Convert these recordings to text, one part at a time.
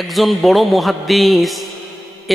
একজন বড় মহাদ্দিস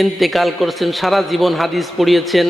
এন্তেকাল করেছেন, সারা জীবন হাদিস পড়িয়েছেন।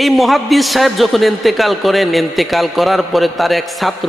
এই মহাদ্দিস সাহেব যখন এন্তেকাল করেন, এন্তেকাল করার পরে তার এক ছাত্র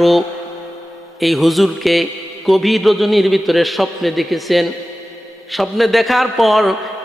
এই হুজুরকে গভীর রজনীর ভিতরে স্বপ্নে দেখেছেন। স্বপ্নে দেখার পর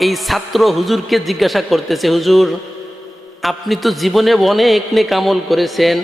এই ছাত্র হুজুরকে জিজ্ঞাসা করতেছে, হুজুর, আপনি তো জীবনে অনেক নেক আমল করেছেন,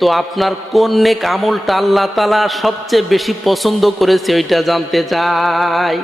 তো আপনার কোন নেক আমলটা আল্লাহ তালা সবচেয়ে বেশি পছন্দ করেছে ওইটা জানতে চাই।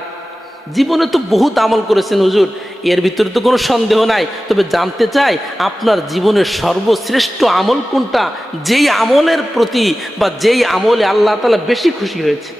জীবনে তো বহুত আমল করেছেন হুজুর। এর ভিতরে তো কোনো সন্দেহ নাই। তবে জানতে চাই, আপনার জীবনের সর্বশ্রেষ্ঠ আমল কোনটা? যেই আমলের প্রতি বা যেই আমলে আল্লাহ তালা বেশি খুশি হয়েছে।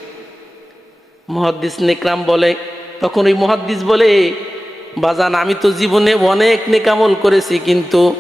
মহাদ্দিস নেকরাম বলে, তখন ওই মহাদ্দিস বলে, বাজান, আমি তো জীবনে অনেক নেকামল করেছি, কিন্তু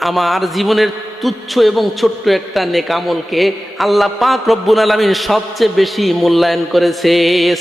আমার জীবনের তুচ্ছ এবং ছোট্ট একটা নেকামলকে আল্লাহ পাক রব্বুল আলমিন সবচেয়ে বেশি মূল্যায়ন করেছে।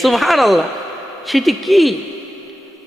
সুভার আল্লাহ সেটি কি?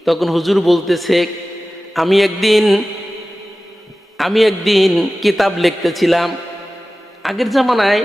তখন হুজুর বলতেছে, আমি একদিন আমি একদিন কিতাব লিখতেছিলাম। আগের জামানায়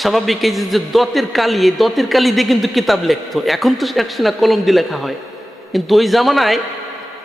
স্বাভাবিক এই যে দতের কালি, এই দতের কালি দিয়ে কিন্তু কিতাব লিখতো। এখন তো একসঙ্গে কলম দিয়ে লেখা হয়। কিন্তু ওই জামানায়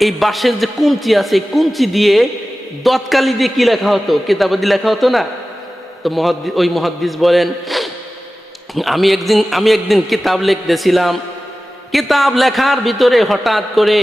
এই বাঁশের যে কুঞ্চি আছে, এই কুঞ্চি দিয়ে দতকালি দিয়ে কি লেখা হতো? কিতাবে দিয়ে লেখা হতো না? তো মহাদ্দি, ওই মহাদ্দিস বলেন, আমি একদিন আমি একদিন কিতাব লিখতেছিলাম কিতাব লেখার ভিতরে হঠাৎ করে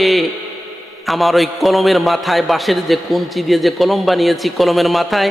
আমার ওই কলমের মাথায় বাঁশের যে কুঞ্চি দিয়ে যে কলম বানিয়েছি, কলমের মাথায়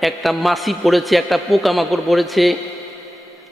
একটা মাছি পড়েছে, একটা পোকামাকড় পড়েছে।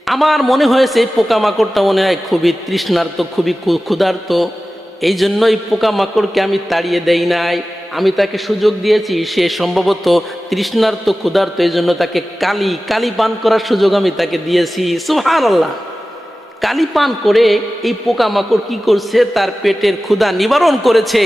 আমার মনে হয়েছে এই পোকামাকড়টা মনে হয় খুবই তৃষ্ণার্ত, খুবই ক্ষুধার্ত। এই জন্য এই পোকামাকড়কে আমি তাড়িয়ে দেই নাই। আমি তাকে সুযোগ দিয়েছি, সে সম্ভবত তৃষ্ণার্ত, ক্ষুধার্ত, এই জন্য তাকে কালি কালি পান করার সুযোগ আমি তাকে দিয়েছি। সুহান আল্লাহ কালি পান করে এই পোকামাকড় কি করছে? তার পেটের ক্ষুধা নিবারণ করেছে।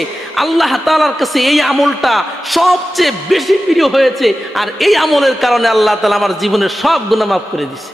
আল্লাহ তালার কাছে এই আমলটা সবচেয়ে বেশি প্রিয় হয়েছে। আর এই আমলের কারণে আল্লাহ তালা আমার জীবনের সব গুণা মাফ করে দিছে।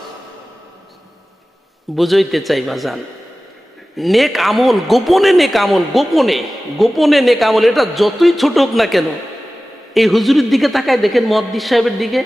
বুঝইতে চাই বাজান, নেক আমল গোপনে নেক আমল গোপনে গোপনে নেক আমল এটা যতই ছোট হোক না কেন, এই হুজুরের দিকে তাকায় দেখেন মহাদ্দিস সাহেবের দিকে,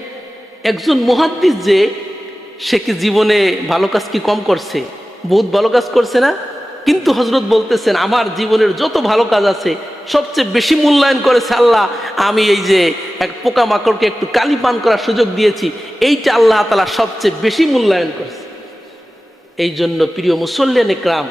একজন মহাদ্দিস যে, সে কি জীবনে ভালো কাজ কি কম করছে? বহুত ভালো কাজ করছে না? কিন্তু হজরত বলতেছেন, আমার জীবনের যত ভালো কাজ আছে, সবচেয়ে বেশি মূল্যায়ন করেছে আল্লাহ। আমি এই যে এক পোকামাকড়কে একটু কালি পান করার সুযোগ দিয়েছি, এইটা আল্লাহ তালা সবচেয়ে বেশি মূল্যায়ন করেছে। এই জন্য প্রিয় মুসল্লেন একরাম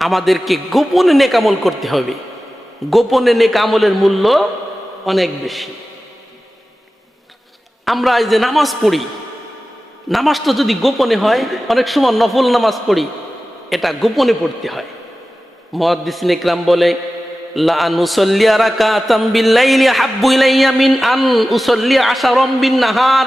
আমাদেরকে গোপনে নেকামল করতে হবে। গোপনে নেকামলের মূল্য অনেক বেশি। আমরা এই যে নামাজ পড়ি নামাজটা যদি গোপনে হয়, অনেক সময় নফল নামাজ পড়ি, এটা গোপনে পড়তে হয়। মহাদ্দিসিন ইকরাম বলে মিন আন নাহার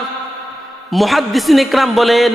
বলেন,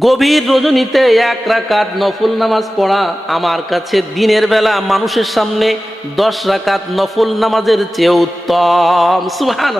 গভীর রজনীতে এক রাকাত নফল নামাজ পড়া আমার কাছে দিনের বেলা মানুষের সামনে দশ রাকাত নফল নামাজের চেয়ে উত্তম। সুহান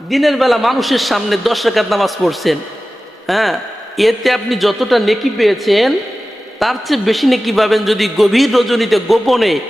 দিনের বেলা মানুষের সামনে দশ রাকাত নামাজ পড়ছেন হ্যাঁ এতে আপনি যতটা নেকি পেয়েছেন, তার চেয়ে বেশি নেকি পাবেন যদি গভীর রজনীতে গোপনে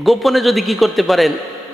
গোপনে যদি কি করতে পারেন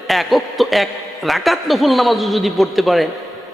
একক তো এক রাকাত নফল নামাজও যদি পড়তে পারেন,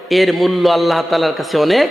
এর মূল্য আল্লাহ তালার কাছে অনেক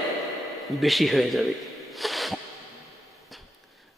বেশি হয়ে যাবে।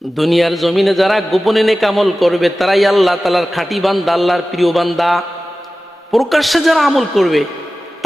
দুনিয়ার জমিনে যারা গোপনে নেক আমল করবে, তারাই আল্লাহ তালার খাঁটি বান্দা, আল্লাহর প্রিয় বান্দা। প্রকাশ্যে যারা আমল করবে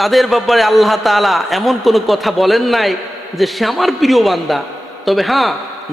তাদের ব্যাপারে আল্লাহ তাআলা এমন কোনো কথা বলেন নাই যে সে আমার প্রিয় বান্দা। তবে হ্যাঁ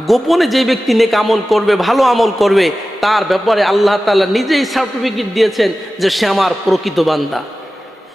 গোপনে যে ব্যক্তি নেক আমল করবে, ভালো আমল করবে, তার ব্যাপারে আল্লাহ তাআলা নিজেই সার্টিফিকেট দিয়েছেন যে সে আমার প্রকৃত বান্দা।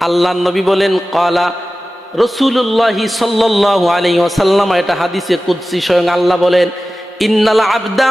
আল্লাহ নবী বলেন কলা রসুল্লাহি সাল্লাহ আলী ওসাল্লাম এটা হাদিসে কুদ্সি, স্বয়ং আল্লাহ বলেন, ইন্নাল আবদা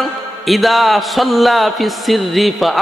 ইদা সল্লা ফি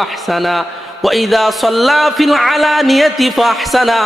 আহসানা, ওয়া ইদা আলানিয়াতি ফা আহসানা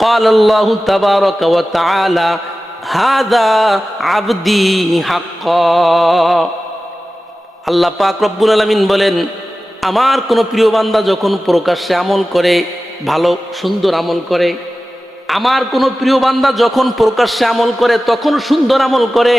قال الله تبارك وتعالى هذا عبدي حقا আল্লাহ পাক রব্বুল আলমিন বলেন আমার কোনো প্রিয় বান্দা যখন প্রকাশ্যে আমল করে ভালো সুন্দর আমল করে আমার কোনো প্রিয় বান্দা যখন প্রকাশ্যে আমল করে তখন সুন্দর আমল করে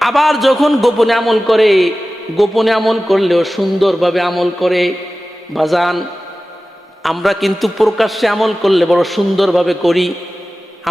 আবার যখন গোপনে আমল করে গোপনে আমল করলেও সুন্দরভাবে আমল করে বাজান আমরা কিন্তু প্রকাশ্যে আমল করলে বড় সুন্দরভাবে করি।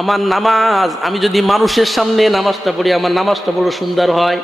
আমার নামাজ, আমি যদি মানুষের সামনে নামাজটা পড়ি, আমার নামাজটা বড় সুন্দর হয়।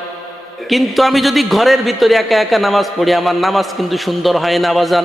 কিন্তু আমি যদি ঘরের ভিতরে একা একা নামাজ পড়ি, আমার নামাজ কিন্তু সুন্দর হয় না বাজান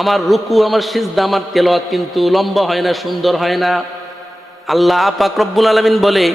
আমার রুকু, আমার সিজদা, আমার তেলাওয়াত কিন্তু লম্বা হয় না, সুন্দর হয় না। আল্লাহ পাক রব্বুল আলমিন বলে,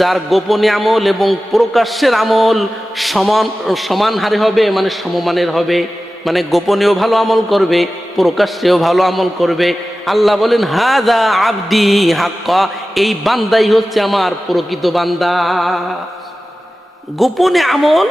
যার গোপনে আমল এবং প্রকাশ্যের আমল সমান সমান হারে হবে মানে সমমানের হবে। মানে গোপনেও ভালো আমল করবে, প্রকাশ্যেও ভালো আমল করবে। আল্লাহ বলেন হাদা আবদি হাক্কা এই বান্দাই হচ্ছে আমার প্রকৃত বান্দা। গোপনে আমল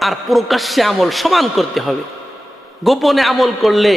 আর প্রকাশ্যে আমল সমান করতে হবে। গোপনে আমল করলে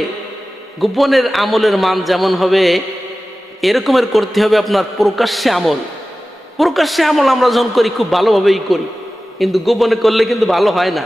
গোপনের আমলের মান যেমন হবে, এরকমের করতে হবে আপনার প্রকাশ্যে আমল। প্রকাশ্যে আমল আমরা যখন করি, খুব ভালোভাবেই করি। কিন্তু গোপনে করলে কিন্তু ভালো হয় না।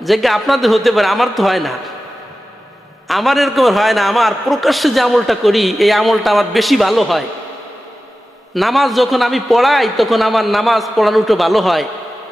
যে আপনাদের হতে পারে, আমার তো হয় না। আমার এরকম হয় না, আমার প্রকাশ্যে যে আমলটা করি, এই আমলটা আমার বেশি ভালো হয়। নামাজ যখন আমি পড়াই, তখন আমার নামাজ পড়ানোটা ভালো হয়।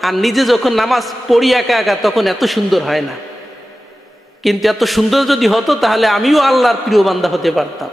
আর নিজে যখন নামাজ পড়ি একা একা, তখন এত সুন্দর হয় না। কিন্তু এত সুন্দর যদি হতো, তাহলে আমিও আল্লাহর প্রিয় বান্দা হতে পারতাম।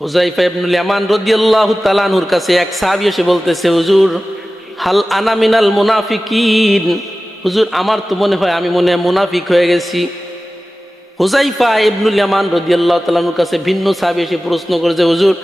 হুজাইফা ইবনুল ইয়ামান রাদিয়াল্লাহু তাআলার কাছে এক সাহাবী এসে বলতেছে, হুজুর হাল আনা মিনাল মুনাফিকিন। হুজুর, আমার তো মনে হয় আমি মনে হয় মুনাফিক হয়ে গেছি। হুজাইফা ইবনুল ইয়ামান রাদিয়াল্লাহু তাআলার কাছে ভিন্ন সাহাবী এসে প্রশ্ন করেছে, হুজুর,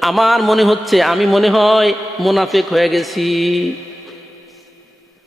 আমার মনে হচ্ছে আমি মনে হয় মুনাফিক হয়ে গেছি।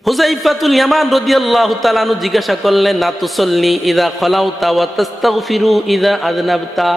হুজাইফাতুল ইয়ামান রাদিয়াল্লাহু তাআলা জিজ্ঞাসা করলেন না তুসল্লি ইদা খলাউতা ওয়া ইদা আযনাবতা?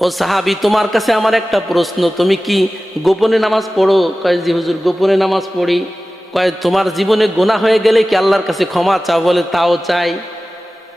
ও সাহাবি, তোমার কাছে আমার একটা প্রশ্ন, তুমি কি গোপনে নামাজ পড়ো? কয় জি, হুজুর, গোপনে নামাজ পড়ি। কয়, তোমার জীবনে গোনা হয়ে গেলে কি আল্লাহর কাছে ক্ষমা চাও? বলে, তাও চাই।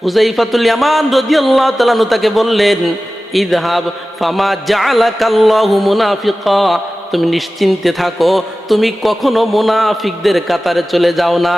হুজাইফাতুল ইয়ামান রাদিয়াল্লাহু তাআলা তাকে বললেন ইদহাব ফামা জাআলাকাল্লাহু মুনাফিকা। তুমি নিশ্চিন্তে থাকো, তুমি কখনো মুনাফিকদের কাতারে চলে যাও না।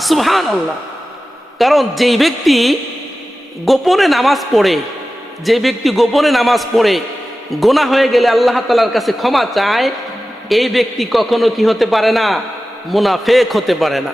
সুবহানাল্লাহ। কারণ যেই ব্যক্তি গোপনে নামাজ পড়ে যে ব্যক্তি গোপনে নামাজ পড়ে, গোনা হয়ে গেলে আল্লাহ তালার কাছে ক্ষমা চায়, এই ব্যক্তি কখনো কি হতে পারে না? মুনাফেক হতে পারে না।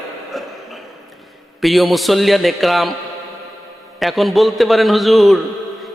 প্রিয় মুসল্লিয়া নেকরাম এখন বলতে পারেন, হুজুর,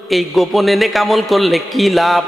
এই গোপনে নেক আমল করলে কি লাভ?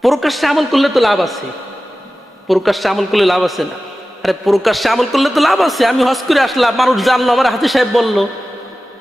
প্রকাশ্যে আমল করলে তো লাভ আছে। প্রকাশ্যে আমল করলে লাভ আছে না। আরে, প্রকাশ্যে আমল করলে তো লাভ আছে। আমি হজ করে আসলাম, মানুষ জানলো, আমার হাতে সাহেব বলল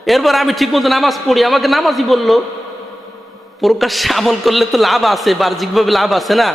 এরপর আমি ঠিক ঠিকমতো নামাজ পড়ি। আমাকে নামাজই বলল, প্রকাশ্যে আমল করলে তো লাভ আছে, বাহ্যিকভাবে লাভ আছে না?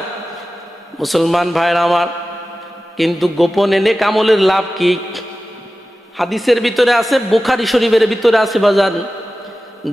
মুসলমান ভাইয়ের আমার, কিন্তু গোপনে নেক আমলের লাভ কি? হাদিসের ভিতরে আছে, বুখারি শরীফের ভিতরে আছে, বাজান।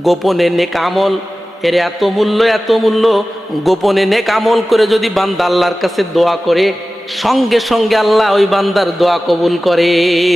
গোপনে নেক আমল, এর এত মূল্য এত মূল্য, গোপনে নেক আমল করে যদি বান্দা আল্লাহর কাছে দোয়া করে, সঙ্গে সঙ্গে আল্লাহ ওই বান্দার দোয়া কবুল করে।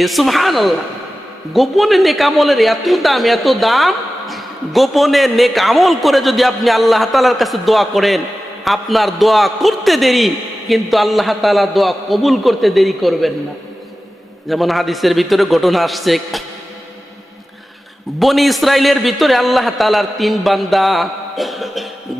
সুহান আল্লাহ গোপনে নেক আমলের এত দাম এত দাম, গোপনে নেক আমল করে যদি আপনি আল্লাহ তালার কাছে দোয়া করেন, আপনার দোয়া করতে দেরি, কিন্তু আল্লাহ তালা দোয়া কবুল করতে দেরি করবেন না। যেমন হাদিসের ভিতরে ঘটনা আসছে, বনি ইসরায়েলের ভিতরে আল্লাহ তালার তিন বান্দা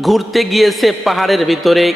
ঘুরতে গিয়েছে পাহাড়ের ভিতরে।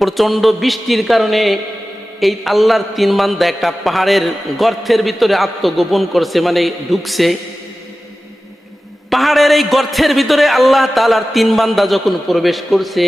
প্রচণ্ড বৃষ্টির কারণে এই আল্লাহর তিন বান্দা একটা পাহাড়ের গর্তের ভিতরে আত্মগোপন করছে মানে ঢুকছে। পাহাড়ের এই গর্তের ভিতরে আল্লাহ তালার তিন বান্দা যখন প্রবেশ করছে,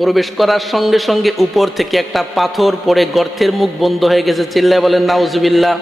প্রবেশ করার সঙ্গে সঙ্গে উপর থেকে একটা পাথর পড়ে, গর্তের মুখ বন্ধ হয়ে গেছে। চিল্লায় বলেন নাউজুবিল্লা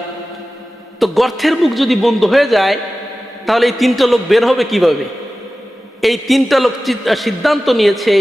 তো গর্তের মুখ যদি বন্ধ হয়ে যায়, তাহলে এই তিনটা লোক বের হবে কীভাবে? এই তিনটা লোক সিদ্ধান্ত নিয়েছে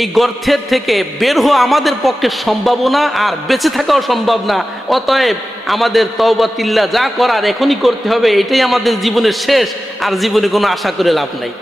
এই গর্থের থেকে বের হওয়া আমাদের পক্ষে সম্ভব না আর বেঁচে থাকাও সম্ভব না। অতএব আমাদের তওবা তিল্লা যা করার এখনই করতে হবে, এটাই আমাদের জীবনের শেষ আর জীবনে কোনো আশা করে লাভ নাই।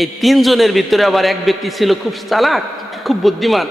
এই তিনজনের ভিতরে আবার এক ব্যক্তি ছিল খুব চালাক, খুব বুদ্ধিমান।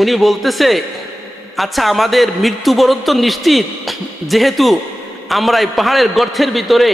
উনি বলতেছে আচ্ছা আমাদের মৃত্যুবরণ তো নিশ্চিত, যেহেতু আমরা এই পাহাড়ের গর্থের ভিতরে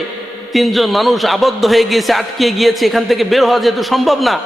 তিনজন মানুষ আবদ্ধ হয়ে গিয়েছে, আটকে গিয়েছে, এখান থেকে বের হওয়া যেহেতু সম্ভব না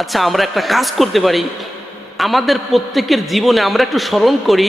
আচ্ছা আমরা একটা কাজ করতে পারি। আমাদের প্রত্যেকের জীবনে আমরা একটু স্মরণ করি,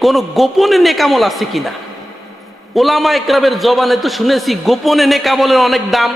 কোনো গোপনে নেকামল আছে কিনা? ওলামা একরাবের জবানে তো শুনেছি, গোপনে নেকামলের অনেক দাম।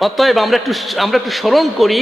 অতএব আমরা একটু আমরা একটু স্মরণ করি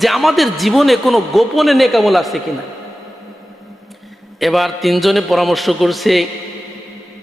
যে আমাদের জীবনে কোনো গোপনে নেকামল আছে কিনা। এবার তিনজনে পরামর্শ করছে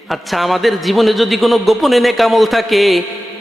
আচ্ছা আমাদের জীবনে যদি কোনো গোপনে নেকামল থাকে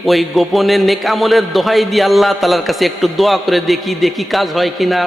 ওই গোপনে নেকামলের দোহাই দিয়ে আল্লাহ তালার কাছে একটু দোয়া করে দেখি দেখি কাজ হয় কি না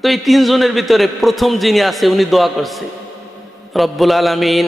তো এই তিনজনের ভিতরে প্রথম যিনি আছে, উনি দোয়া করছে, রব্বুল আলমিন,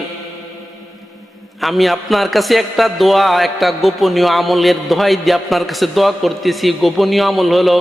আমি আপনার কাছে একটা দোয়া, একটা গোপনীয় আমলের দোহাই দিয়ে আপনার কাছে দোয়া করতেছি। গোপনীয় আমল হলো,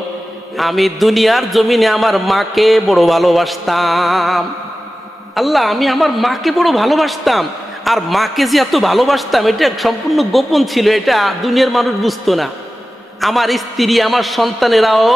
আমি দুনিয়ার জমিনে আমার মাকে বড় ভালোবাসতাম। আল্লাহ, আমি আমার মাকে বড় ভালোবাসতাম। আর মাকে যে এত ভালোবাসতাম, এটা সম্পূর্ণ গোপন ছিল, এটা দুনিয়ার মানুষ বুঝতো না। আমার স্ত্রী, আমার সন্তানেরাও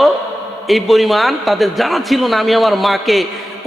এই পরিমাণ, তাদের জানা ছিল না আমি আমার মাকে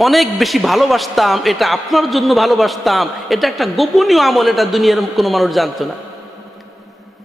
অনেক বেশি ভালোবাসতাম, এটা আপনার জন্য ভালোবাসতাম, এটা একটা গোপনীয় আমল, এটা দুনিয়ার কোনো মানুষ জানতো না।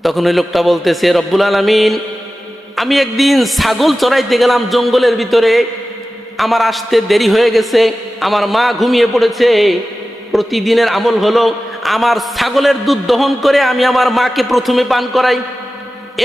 তখন ওই লোকটা বলতেছে, রব্বুল আলমিন, আমি একদিন ছাগল চড়াইতে গেলাম জঙ্গলের ভিতরে, আমার আসতে দেরি হয়ে গেছে, আমার মা ঘুমিয়ে পড়েছে, প্রতিদিনের আমল হলো আমার ছাগলের দুধ দহন করে আমি আমার মাকে প্রথমে পান করাই।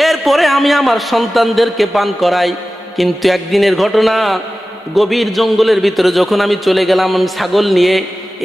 এরপরে আমি আমার সন্তানদেরকে পান করাই। কিন্তু একদিনের ঘটনা গভীর জঙ্গলের ভিতরে যখন আমি চলে গেলাম আমি ছাগল নিয়ে,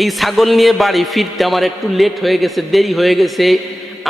এই ছাগল নিয়ে বাড়ি ফিরতে আমার একটু লেট হয়ে গেছে, দেরি হয়ে গেছে।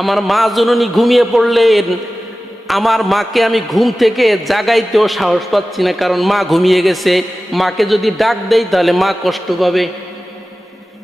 আমার মা জননী ঘুমিয়ে পড়লেন। আমার মাকে আমি ঘুম থেকে জাগাইতেও সাহস পাচ্ছি না, কারণ মা ঘুমিয়ে গেছে। মাকে যদি ডাক দেই তাহলে মা কষ্ট পাবে।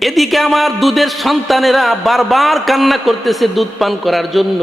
এদিকে আমার দুধের সন্তানেরা বারবার কান্না করতেছে দুধ পান করার জন্য।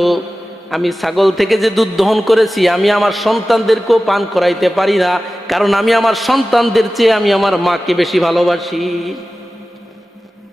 আমি ছাগল থেকে যে দুধ দহন করেছি, আমি আমার সন্তানদেরকেও পান করাইতে পারি না, কারণ আমি আমার সন্তানদের চেয়ে আমি আমার মাকে বেশি ভালোবাসি।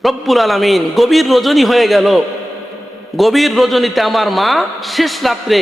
রব্বুল আলমিন গভীর রজনী হয়ে গেল। গভীর রজনীতে আমার মা শেষ রাত্রে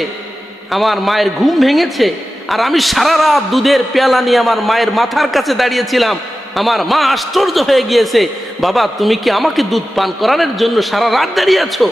আমার মায়ের ঘুম ভেঙেছে, আর আমি সারা রাত দুধের পেয়ালা নিয়ে আমার মায়ের মাথার কাছে দাঁড়িয়েছিলাম। আমার মা আশ্চর্য হয়ে গিয়েছে বাবা, তুমি কি আমাকে দুধ পান করানোর জন্য সারা রাত দাঁড়িয়ে আছো?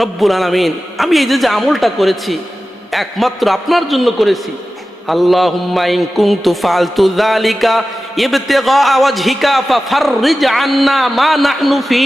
রব্বুল আলমিন, আমি এই যে যে আমলটা করেছি, একমাত্র আপনার জন্য করেছি। আল্লাহ কুংতু ফালতু দালিকা ইবতেগা আওয়াজহিকা ফাফাররিজ আন্না মা নাহনু ফি।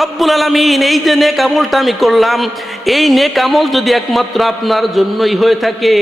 রব্বুল আলমিন, এই যে নেক আমলটা আমি করলাম, এই নেক আমল যদি একমাত্র আপনার জন্যই হয়ে থাকে,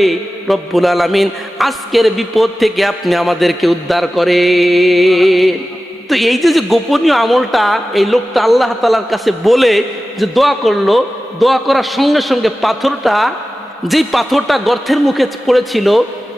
রব্বুল আলমিন, আজকের বিপদ থেকে আপনি আমাদেরকে উদ্ধার করে তো এই যে যে গোপনীয় আমলটা, এই লোকটা আল্লাহ তালার কাছে বলে যে দোয়া করল, দোয়া করার সঙ্গে সঙ্গে পাথরটা, যেই পাথরটা গর্তের মুখে পড়েছিল,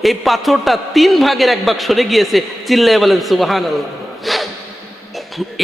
এই পাথরটা তিন ভাগের এক ভাগ সরে গিয়েছে। চিল্লাই বলেন সুবাহান আল্লাহ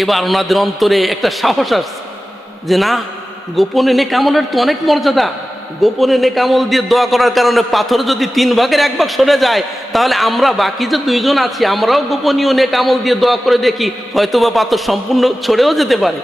এবার ওনাদের অন্তরে একটা সাহস আসছে যে না, গোপনে নেক আমলের তো অনেক মর্যাদা। গোপনে নেকামল দিয়ে দোয়া করার কারণে পাথর যদি তিন ভাগের এক ভাগ সরে যায়, তাহলে আমরা বাকি যে দুইজন আছি, আমরাও গোপনীয় নেক আমল দিয়ে দোয়া করে দেখি, হয়তোবা পাথর সম্পূর্ণ ছড়েও যেতে পারে।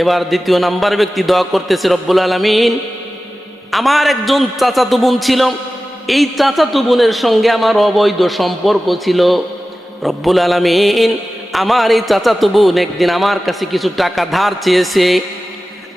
এবার দ্বিতীয় নাম্বার ব্যক্তি দোয়া করতেছে, রব্বুল আলমিন, আমার একজন চাচাতো বোন ছিল। এই চাচাতো বোনের সঙ্গে আমার অবৈধ সম্পর্ক ছিল। রব্বুল আলমিন, আমার এই চাচাতো বোন একদিন আমার কাছে কিছু টাকা ধার চেয়েছে।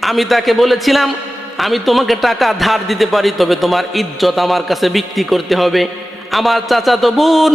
আমি তাকে বলেছিলাম আমি তোমাকে টাকা ধার দিতে পারি, তবে তোমার ইজ্জত আমার কাছে বিক্রি করতে হবে। আমার চাচা তো বোন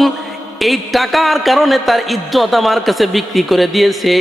এই টাকার কারণে তার ইজ্জত আমার কাছে বিক্রি করে দিয়েছে।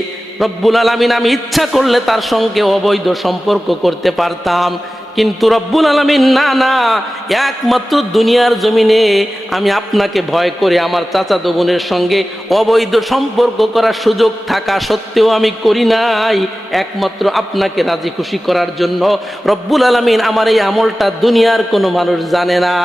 রব্বুল আলমিন, আমি ইচ্ছা করলে তার সঙ্গে অবৈধ সম্পর্ক করতে পারতাম। কিন্তু রব্বুল আলমিন, না না, একমাত্র দুনিয়ার জমিনে আমি আপনাকে ভয় করে আমার চাচাতো বোনের সঙ্গে অবৈধ সম্পর্ক করার সুযোগ থাকা সত্ত্বেও আমি করি নাই। একমাত্র আপনাকে রাজি খুশি করার জন্য রব্বুল আলমিন আমার এই আমলটা দুনিয়ার কোনো মানুষ জানে না।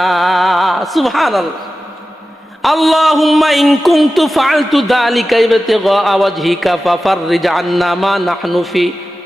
সুভান আল্লাহুম্মা ইন কুনতু ফাআলতু যালিকা ইবতিগা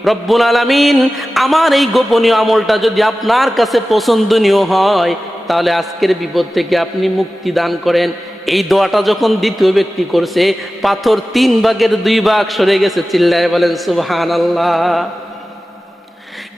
রব্বুল আলামিন, আমার এই গোপনীয় আমলটা যদি আপনার কাছে পছন্দনীয় হয়, তাহলে আজকের বিপদ থেকে আপনি মুক্তি দান করেন। এই দোয়াটা যখন দ্বিতীয় ব্যক্তি করছে, পাথর তিন ভাগের দুই ভাগ সরে গেছে, চিল্লায় বলেন সুবহান আল্লাহ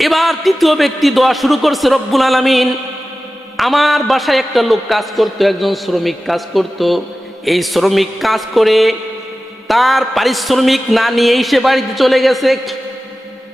এবার তৃতীয় ব্যক্তি দোয়া শুরু করছে, রব্বুল আলামিন, আমার বাসায় একটা লোক কাজ করতো, একজন শ্রমিক কাজ করত। এই শ্রমিক কাজ করে তার পারিশ্রমিক না নিয়েই সে বাড়িতে চলে গেছে।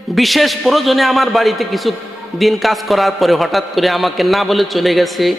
বিশেষ প্রয়োজনে আমার বাড়িতে কিছু দিন কাজ করার পরে হঠাৎ করে আমাকে না বলে চলে গেছে।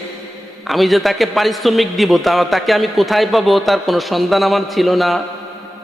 আমি যে তাকে পারিশ্রমিক দিব, তা তাকে আমি কোথায় পাবো? তার কোনো সন্ধান আমার ছিল না।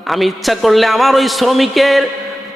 আমি ইচ্ছা করলে আমার ওই শ্রমিকের,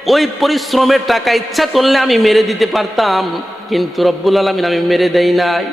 ওই পরিশ্রমের টাকা ইচ্ছা করলে আমি মেরে দিতে পারতাম। কিন্তু রব্বুল আলমিন আমি মেরে দেই নাই।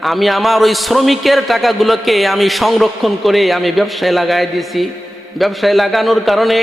আমি আমার ওই শ্রমিকের টাকাগুলোকে আমি সংরক্ষণ করে আমি ব্যবসায় লাগাই দিছি ব্যবসায় লাগানোর কারণে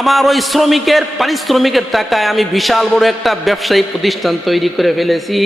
আমার ওই শ্রমিকের, পারিশ্রমিকের টাকায় আমি বিশাল বড় একটা ব্যবসায়ী প্রতিষ্ঠান তৈরি করে ফেলেছি।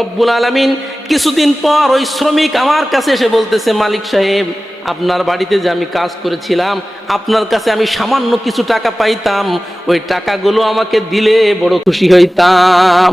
রব্বুল আলমিন কিছুদিন পর ওই শ্রমিক আমার কাছে এসে বলতেছে, মালিক সাহেব, আপনার বাড়িতে যে আমি কাজ করেছিলাম, আপনার কাছে আমি সামান্য কিছু টাকা পাইতাম, ওই টাকাগুলো আমাকে দিলে বড় খুশি হইতাম।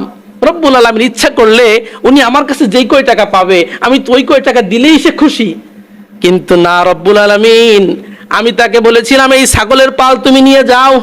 রব্বুল আলমীর ইচ্ছা করলে উনি আমার কাছে যেই কয় টাকা পাবে, আমি তো ওই কয় টাকা দিলেই সে খুশি। কিন্তু না, রব্বুল আলমিন আমি তাকে বলেছিলাম, এই ছাগলের পাল তুমি নিয়ে যাও,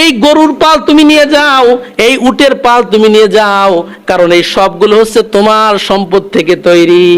এই গরুর পাল তুমি নিয়ে যাও, এই উটের পাল তুমি নিয়ে যাও, কারণ এই সবগুলো হচ্ছে তোমার সম্পদ থেকে তৈরি।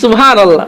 সুভান আল্লাহ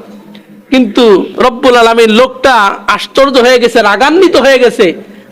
কিন্তু রব্বুল আলমীর লোকটা আশ্চর্য হয়ে গেছে, রাগান্বিত হয়ে গেছে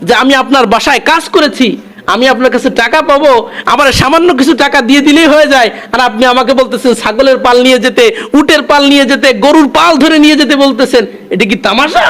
যে আমি আপনার বাসায় কাজ করেছি, আমি আপনার কাছে টাকা পাবো আমার সামান্য কিছু টাকা দিয়ে দিলেই হয়ে যায়। আর আপনি আমাকে বলতেছেন, ছাগলের পাল নিয়ে যেতে, উটের পাল নিয়ে যেতে, গরুর পাল ধরে নিয়ে যেতে বলতেছেন, এটা কি তামাশা?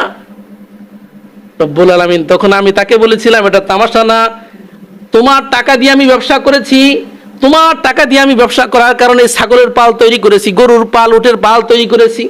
রব্বুল আলমিন, তখন আমি তাকে বলেছিলাম, এটা তামাশা না। তোমার টাকা দিয়ে আমি ব্যবসা করেছি। তোমার টাকা দিয়ে আমি ব্যবসা করার কারণে ছাগলের পাল তৈরি করেছি, গরুর পাল, উটের পাল তৈরি করেছি।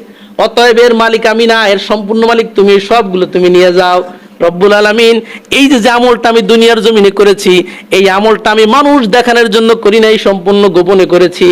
অতএব এর মালিক আমি না, এর সম্পূর্ণ মালিক তুমি, সবগুলো তুমি নিয়ে যাও। রব্বুল আলমিন, এই যে আমলটা আমি দুনিয়ার জমিনে করেছি, এই আমলটা আমি মানুষ দেখানোর জন্য করি নাই, সম্পূর্ণ গোপনে করেছি।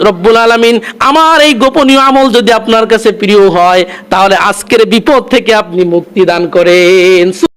রব্বুল আলমিন, আমার এই গোপনীয় আমল যদি আপনার কাছে প্রিয় হয়, তাহলে আজকের বিপদ থেকে আপনি মুক্তি দান করেন।